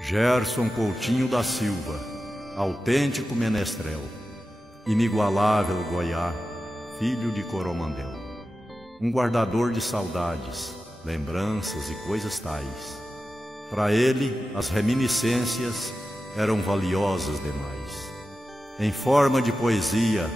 Gerson Coutinho da Silva, autêntico menestrel, inigualável Goiá, filho de Coromandel. Um guardador de saudades, lembranças e coisas tais. Para ele, as reminiscências eram valiosas demais. Em forma de poesia,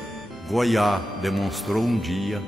Goiá demonstrou um dia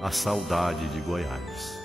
a saudade de Goiás.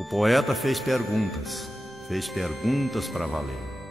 O poeta fez perguntas, fez perguntas para valer.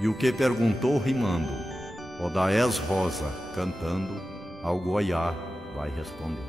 E o que perguntou rimando, Odaés Rosa cantando, ao Goiá vai responder.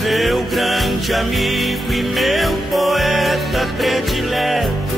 Meu grande amigo e meu poeta predileto,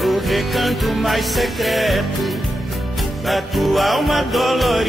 o recanto mais secreto da tua alma dolorida.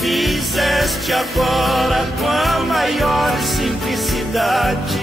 Fizeste agora com a maior simplicidade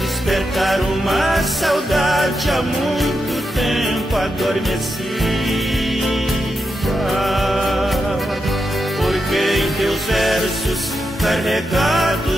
despertar uma saudade há muito tempo adormecida. Porque em teus versos carregados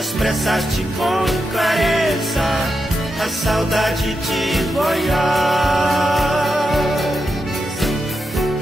expressaste com clareza a saudade de Goiás.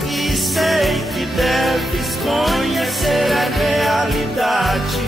E sei que deves conhecer a realidade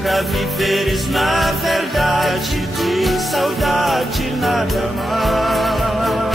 para viveres na verdade de saudade nada mais.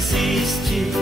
Existe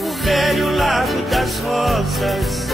o velho lago das rosas,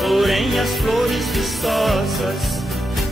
porém as flores viçosas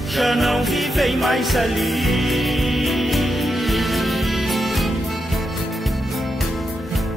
já não vivem mais ali.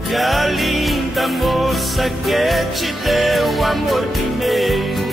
E a linda moça que te deu amor primeiro,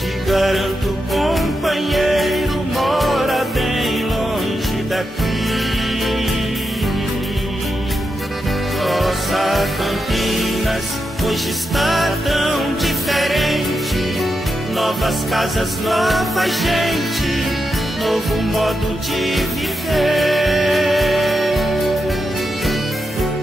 te garanto, companheiro, mora bem longe daqui. Hoje está tão diferente. Novas casas, nova gente, novo modo de viver.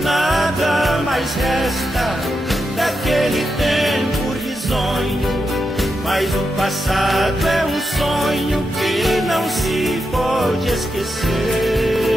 Nada mais resta daquele tempo risonho. Mas o passado é um sonho que não se pode esquecer.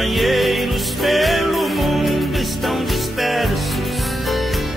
Companheiros pelo mundo estão dispersos.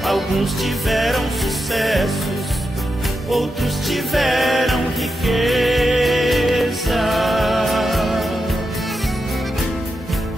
Alguns tiveram sucessos, outros tiveram riqueza.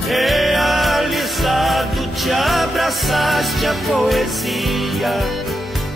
Realizado, te abraçaste a poesia.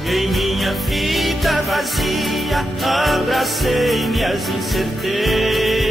Em minha vida vazia, abracei minhas incertezas.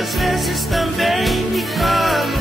Às vezes também me calo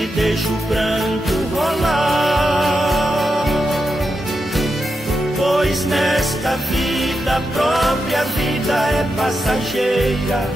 e deixo o pranto rolar. Pois nesta vida, a própria vida é passageira.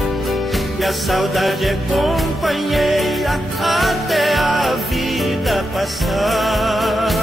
E a saudade é companheira até a vida passar.